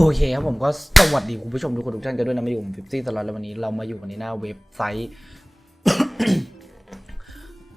โอเคครับผมก็สวัสดีคุณผู้ชมทุกคนทุกท่านกันด้วยนะมาอยู่ผมฟิฟซี่ตลอดแล้ววันนี้เรามาอยู่กันในหน้าเว็บไซต์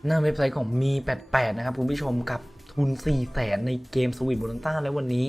หน้าเว็บไซต์ของมี88นะครับคุณผู้ชมกับทุน4แสนในเกมสวิตบูลันต้าแล้ววันนี้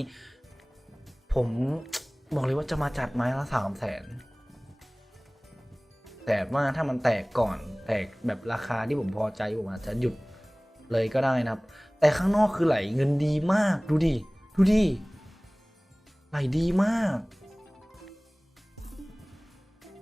ผมบอกเลยว่าจะมาจัดไม้ละ3แสนแต่ว่าถ้ามันแตกก่อนแตกแบบราคาที่ผมพอใจผมอาจจะหยุดเลยก็ได้นะครับ แต่ข้างนอกคือไหลเงินดีมากดูดิดูดิ ไหลดีมาก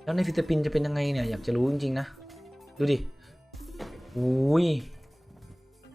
แล้วในฟิลิปปินส์จะเป็นยังไงเนี่ย อยากจะรู้จริง ๆ นะ ดูดิอุ้ย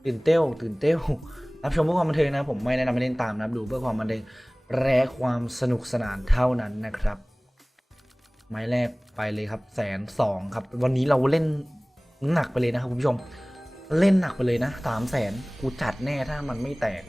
ตื่นเต้วตื่นเต้วรับชมเพื่อความบันเทิงนะ ผมไม่แนะนำให้เล่นตามนะดูเพื่อความบันเทิงและความสนุกสนานเท่านั้นนะครับ ไม้แรกไปเลยครับแสนสองครับ วันนี้เราเล่นหนักไปเลยนะครับคุณผู้ชม เล่นหนักไปเลยนะสามแสนกูจัดแน่ถ้ามันไม่แตก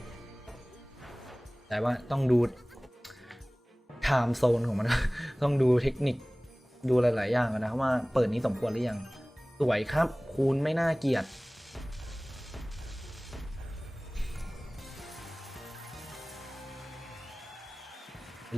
แต่ว่าต้องดู ไทม์โซนของมัน ต้องดูเทคนิคดูหลาย ๆ อย่างนะครับว่าเปิดนี้สมควรหรือยัง สวยครับ คูณไม่น่าเกลียด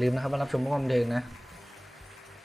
ลืมนะครับว่ารับชมความเทิงนะ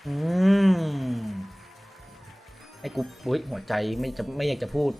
อืมไอ้กูอุ้ยหัวใจไม่จะไม่อยากจะพูด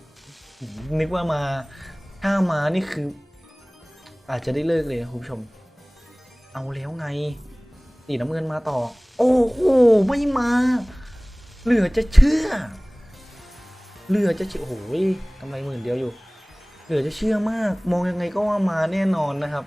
นึกว่ามา ถ้ามานี่คือ อาจจะได้เลิกเลยนะคุณผู้ชม เอาแล้วไง สีน้ำเงินมาต่อ โอ้โห ไม่มา เหลือจะเชื่อ เหลือจะเชื่อโอ้โหกำไรหมื่นเดียวอยู่ เหลือจะเชื่อมาก มองยังไงก็ว่ามาแน่นอนนะครับ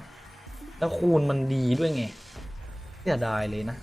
แล้วคูณมันดีด้วยไงเสียดายเลยนะ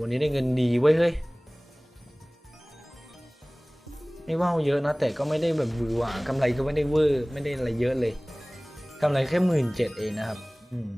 วันนี้ได้เงินดีเว้ยเฮ้ย ไม่ว่าเยอะนะ แต่ก็ไม่ได้แบบวือหวากำไรก็ไม่ได้เวอร์ ไม่ได้อะไรเยอะเลยกำไรแค่หมื่นเจ็ดเองนะครับ อืม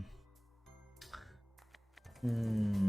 อืม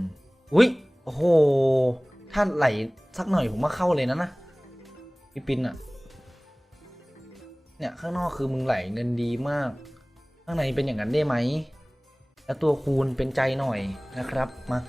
อุ้ยโอ้โห ถ้าไหลสักหน่อยผมว่าเข้าเลยนะนะพี่ปินอะเนี่ยข้างนอกคือมึงไหลเงินดีมาก ข้างในเป็นอย่างนั้นได้ไหม แล้วตัวคูณเป็นใจหน่อยนะครับ มา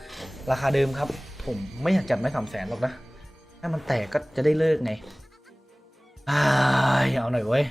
ราคาเดิมครับ ผมไม่อยากจัดไม่สามแสนหรอกนะ ถ้ามันแตกก็จะได้เลิกไงอ้ายเอาหน่อยเว้ย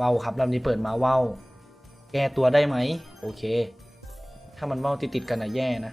ว้าวครับลำนี้เปิดมาว้าวแก้ตัวได้ไหม โอเคามันว่าวติดติดๆกันนะแย่นะ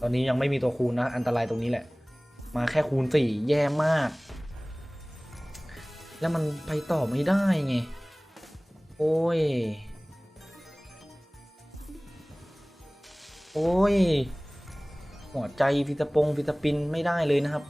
ตอนนี้ยังไม่มีตัวคูณนะ อันตรายตรงนี้แหละ มาแค่คูณสี่แย่มาก แล้วมันไปต่อไม่ได้ไง โอ้ย โอ้ย หัวใจฟิตาปงฟิตาปินไม่ได้เลยนะครับ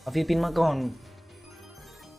เอาฟิตาปินมาก่อน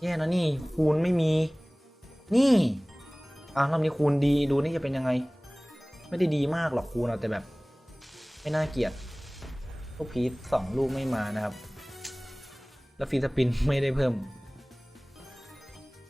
แย่นะนี่คูณไม่มี นี่อะรอบนี้คูณดีดูนี่จะเป็นยังไง ไม่ได้ดีมากหรอกคูณเอาแต่แบบ ไม่น่าเกลียดพวกพีทสองลูกไม่มานะครับ แล้วฟีสปินไม่ได้เพิ่ม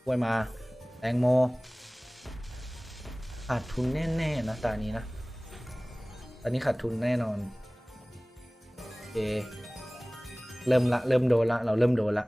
กล้วยมาแตงโมขาดทุนแน่ๆนะตอนนี้นะตอนนี้ขาดทุนแน่นอนโอเคเริ่มละ เริ่มโดนละ เราเริ่มโดนละ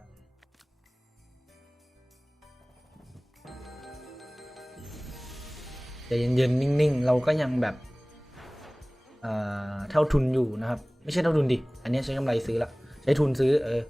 เย็นๆนิ่งๆ เราก็ยังแบบเอ่อเท่าทุนอยู่นะครับ ไม่ใช่เท่าทุนดิ อันนี้ใช้กำไรซื้อละใช้ทุนซื้อเออ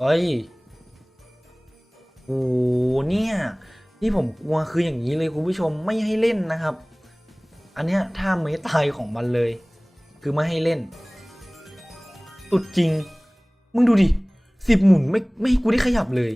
เฮ้ยโอ้เนี่ยที่ผมกลัวคืออย่างนี้เลยคุณผู้ชมไม่ให้เล่นนะครับ อันเนี้ยถ้าไม่ตายของมันเลย คือไม่ให้เล่นสุดจริง มึงดูดิ สิบหมุนไม่ไม่ให้กูได้ขยับเลย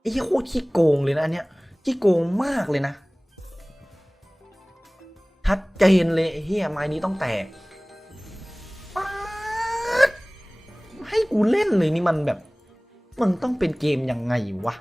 ไอ้เหี้ยโคตรขี้โกงเลยนะอันเนี้ยขี้โกงมากเลยนะชัดเจนเลยไอ้เหี้ยไม้นี้ต้องแตกให้กูเล่นเลยนี่มันแบบ มันต้องเป็นเกมยังไงวะ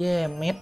แย่เม็ด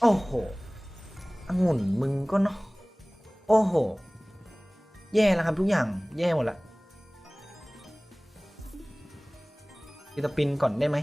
โอ้โหองุ่นมึงก็เนาะโอ้โห แย่แล้วครับทุกอย่างแย่หมดละฟิตาปินก่อนได้ไหม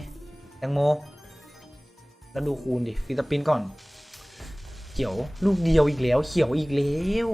แตงโม แล้วดูคูณดิฟิตาปินก่อน เขียวลูกเดียวอีกแล้ว เขียวอีกแล้ว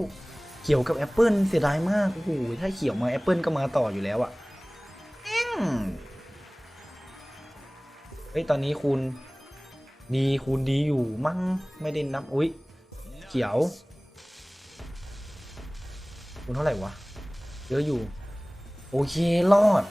เขียวกับแอปเปิลเสียดายมากโอ้โหถ้าเขียวมาแอปเปิลก็มาต่ออยู่แล้วอะเอืมเฮ้ยตอนนี้คูณดีคูณดีอยู่มั้งไม่ได้นับอุ้ยเขียว คูณเท่าไหร่วะ เยอะอยู่ โอเค รอด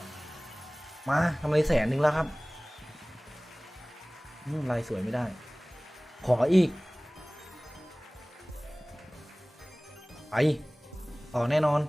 มาทำอะไรแสนหนึ่งแล้วครับลายสวยไม่ได้ ขออีก ไป ต่อแน่นอน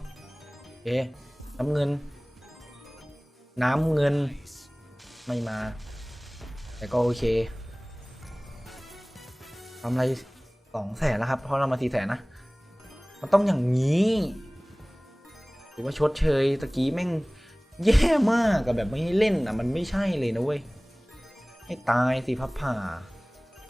เอะน้ำเงิน น้ำเงิน ไม่มา แต่ก็โอเคทำอะไรสองแสนแล้วครับ เพราะเรามาสี่แสนนะ มันต้องอย่างนี้ หรือว่าชดเชยตะกี้แม่งแย่มากกับแบบไม่ให้เล่นอะ มันไม่ใช่เลยนะเว้ย ให้ตายสิพับผ่า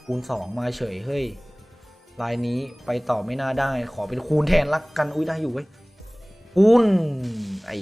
คูณสองมาเฉยเฮ้ยลายนี้ไปต่อไม่น่าได้ ขอเป็นคูณแทนรักกัน อุ้ยได้อยู่เว้ยคูณไอ้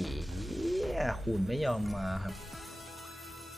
คูณไม่ยอมมาครับ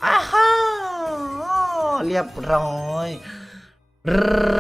อ้าฮ่าเรียบร้อยเ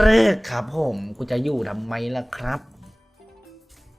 ลิกครับผมกูจะอยู่ทำไมล่ะครับ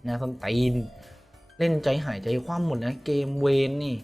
นะส้นตีน เล่นใจหายใจคว่ำหมดนะเกมเวนนี่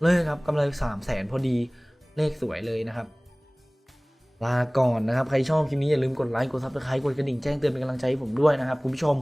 เลยครับกำไรสามแสนพอดีเลขสวยเลยนะครับลาก่อนนะครับ ใครชอบคลิปนี้อย่าลืมกดไลค์กดซับสไครต์กดกระดิ่งแจ้งเตือนเป็นกำลังใจให้ผมด้วยนะครับ คุณผู้ชม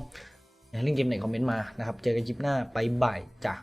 เล่นเกมไหนคอมเมนต์มานะครับ เจอกันคลิปหน้าไปบ่ายจ้ะ